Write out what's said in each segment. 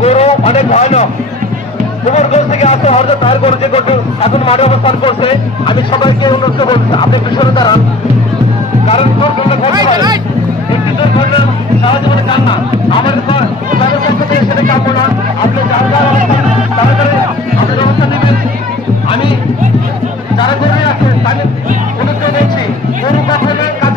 গরু অনেক ভয়ানক কুমারগঞ্জ থেকে আসতে হরজত তার গরু যে এখন মাঠে অবস্থান করছে। আমি সবাইকে অনুরোধ করছি আপনি সরে দাঁড়ান।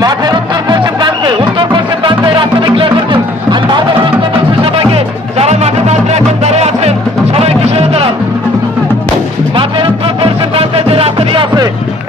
মাঠের মাঠে দাঁড়িয়ে উত্তর পশ্চিম প্রান্তে উত্তর পশ্চিম প্রান্তে রাস্তাটি ক্লিয়ার করবেন আমি বারবার অনুরোধ করছি সবাইকে, যারা মাঠের প্রান্তে এখন দাঁড়িয়ে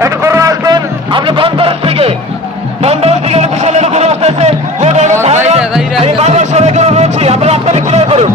একটু করে আসবেন আপনি বন্দরের থেকে। বন্দরের থেকে একটু আসতেছে। আমি বারবার সবাইকে অনুরোধ করছি আপনি রাস্তাটি ক্লিয়ার করুন।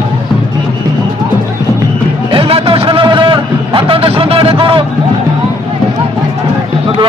এই মাত্র ষোলো বছর অত্যন্ত সুন্দর একটা গরু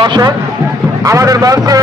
দর্শক আমাদের মঞ্চে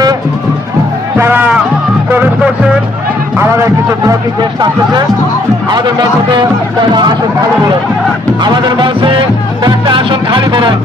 যারা প্রবেশ করছেন আমাদের কিছু ব্লকিং গেস্ট আসতেছে। আমাদের মঞ্চে তারা আসন খালি করুন। আমাদের মঞ্চে একটা আসন খালি করুন।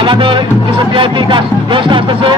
আমাদের কিছু ভিআইপি গেস্ট আসতেছে।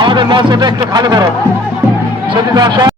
আমাদের মঞ্চটা একটু খালি করো সত্যি দর্শক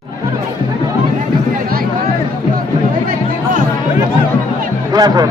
রিয়াসন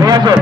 রিয়াসন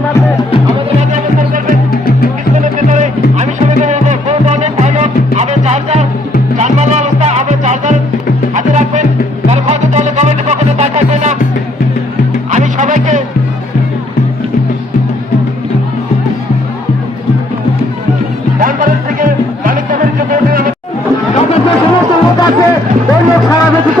সারা ব্যতীত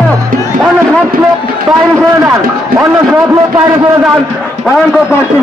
অন্য সব লোক বাইরে চলে যান অন্য সব লোক বাইরে চলে যান ভয়ঙ্কর পার্টি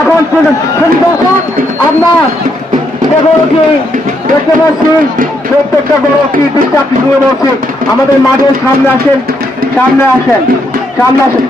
এখন শুধু দর্শক আপনার দেখতে পাচ্ছি প্রত্যেকটা বড় কি ঠিকঠাক শুরু আমাদের মাঠের সামনে আসেন সামনে আসেন সামনে আসেন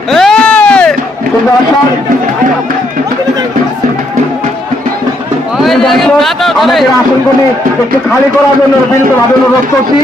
আমাদের আসনগুলি একটু খালি করার জন্য বিরুদ্ধে ভাবে অনুরোধ করছি।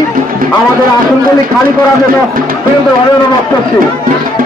আমাদের আসনগুলি খালি করার জন্য বিরুদ্ধে ভাবে অনুরোধ করছি।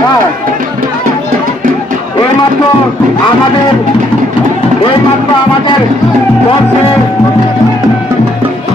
হ্যাঁ। এইমাত্র আমাদের এইমাত্র আমাদের মঞ্চে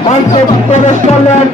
মঞ্চে প্রবেশ করলেন।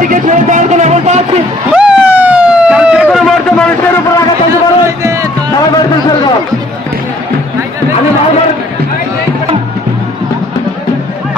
দিকে ছেড়ে দেওয়ার কোনো অবস্থা আছে কারণ যে কোনো মুহূর্তে মানুষের উপর আঘাত হতে পারে সবাই বাড়িতে সরে যাও আমি বারবার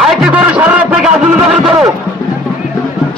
আরেকটি গরু সারা থেকে আন্দোলন করো।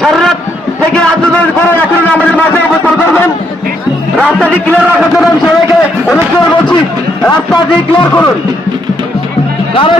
সারা থেকে আন্দোলন করে, এখন আমাদের মাঝে অবস্থান করবেন। রাস্তাটি ক্লিয়ার রাখার জন্য আমি সবাইকে অনুরোধ বলছি রাস্তাটি ক্লিয়ার করুন। কারও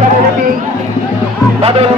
সভাপতি বাদল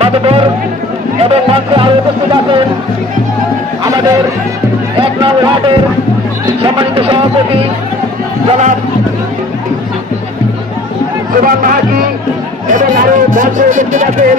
বাদবর এবং মঞ্চে আরও উপস্থিত আছেন আমাদের এক নং ওয়ার্ডের সম্মানিত সভাপতি জনাব সুবান মাহাজি এবং আরও মঞ্চে উপস্থিত আছেন